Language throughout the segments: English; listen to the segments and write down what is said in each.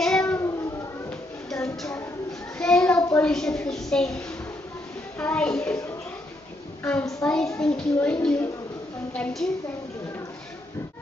Hello, doctor. Hello, police officer. You? I'm fine, thank you. And you? I'm fine too, thank you.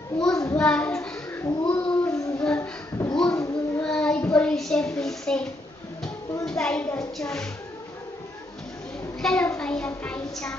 who's Goodbye. Goodbye. Goodbye, police officer. Goodbye, doctor. Hello, firefighter.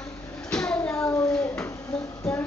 Hello, doctor.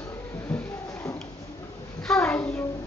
How are you?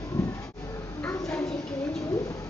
I'm fine, thank you. And you?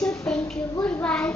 Too, thank you. Goodbye.